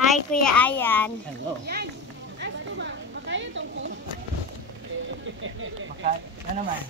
Hi, Kuya Ayan. Hello. Ano naman?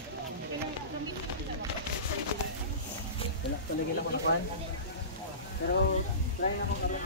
Wala talaga lang ako nakuhan. Pero, try na akong karoon.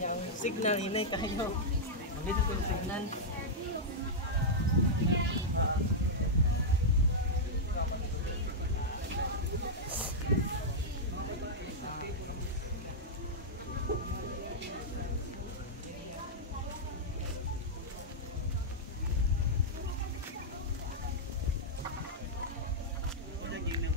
Yung signal, hinay kayo. Dito ko yung signal.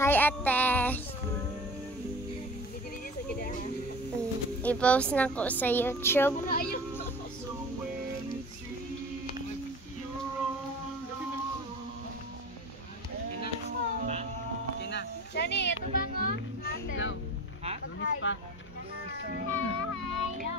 Hi, ate. Mm, I-post na ko sa YouTube.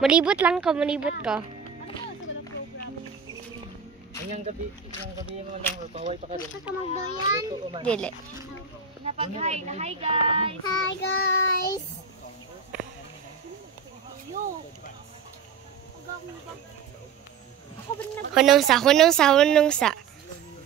Malibot lang ko, malibot ko. Hanggang gabi, hanggang gabi yung lang, paway pa ka rin. ka magdoyan? Dili. Napag-hi na hi guys. Hi, guys. Yo. Hunong sa, hunong sa, hunong sa.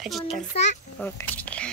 Kajit lang. sa? Oh, kajit lang.